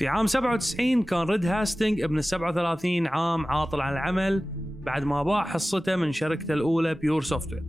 في عام 97 كان ريد هاستنج ابن 37 عام عاطل عن العمل بعد ما باع حصته من شركته الأولى Pure Software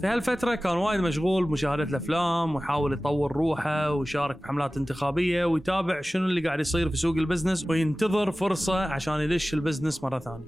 في هالفترة كان وايد مشغول بمشاهدة الأفلام ويحاول يطور روحه ويشارك بحملات انتخابية ويتابع شنو اللي قاعد يصير في سوق ال business وينتظر فرصة عشان يدش ال business مرة ثانية.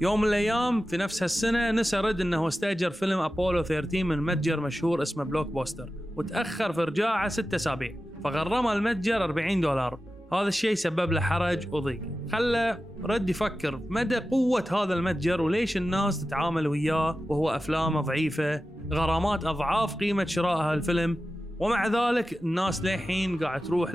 يوم من الأيام في نفس هالسنة نسى ريد أنه استأجر فيلم أبولو 13 من متجر مشهور اسمه Blockbuster وتأخر في رجاعه ستة أسابيع فغرمه المتجر 40 دولار. هذا الشيء سبب له حرج وضيق. خلى رد يفكر مدى قوة هذا المتجر وليش الناس تتعامل وياه وهو أفلامه ضعيفة غرامات أضعاف قيمة شراء هالفيلم ومع ذلك الناس للحين قاعد تروح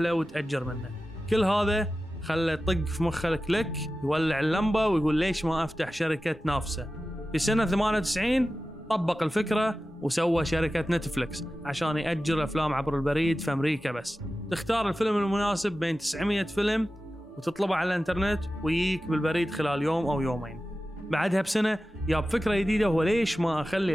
له وتأجر منه. كل هذا خلى يطق في مخه الكليك يولع اللمبة ويقول ليش ما أفتح شركة تنافسه في سنة 98 طبق الفكرة وسوى شركة نتفلكس عشان يأجر أفلام عبر البريد في أمريكا بس. تختار الفيلم المناسب بين 900 فيلم وتطلبه على الإنترنت ويجيك بالبريد خلال يوم أو يومين. بعدها بسنة جاب فكرة جديدة هو ليش ما أخلي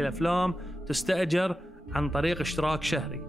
الأفلام تستأجر عن طريق اشتراك شهري.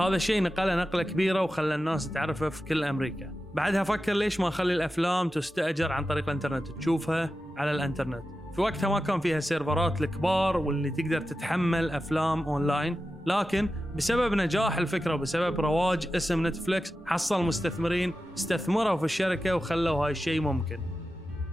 هذا الشيء نقله نقلة كبيرة وخلى الناس تعرفه في كل أمريكا. بعدها فكر ليش ما أخلي الأفلام تستأجر عن طريق الإنترنت. تشوفها على الإنترنت. في وقتها ما كان فيها سيرفرات الكبار واللي تقدر تتحمل أفلام أونلاين. لكن بسبب نجاح الفكرة وبسبب رواج اسم Netflix حصل مستثمرين استثمروا في الشركة وخلوا هاي الشيء ممكن.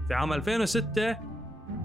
في عام 2006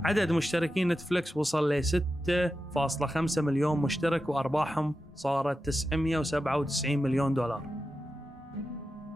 عدد مشتركين Netflix وصل ل 6.5 مليون مشترك وأرباحهم صارت 997 مليون دولار.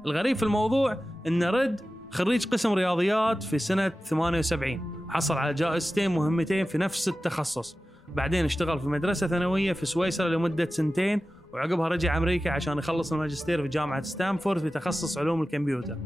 الغريب في الموضوع إن ريد خريج قسم رياضيات في سنة 78 حصل على جائزتين مهمتين في نفس التخصص. بعدين اشتغل في مدرسة ثانوية في سويسرا لمدة سنتين وعقبها رجع أمريكا عشان يخلص الماجستير في جامعة ستانفورد في تخصص علوم الكمبيوتر.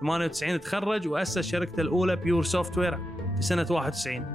98 تخرج وأسس شركته الأولى Pure Software في سنة 91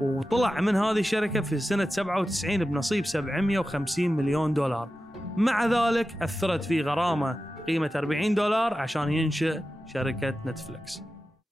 وطلع من هذه الشركة في سنة 97 بنصيب 750 مليون دولار. مع ذلك أثرت فيه غرامة قيمة 40 دولار عشان ينشئ شركة نتفلكس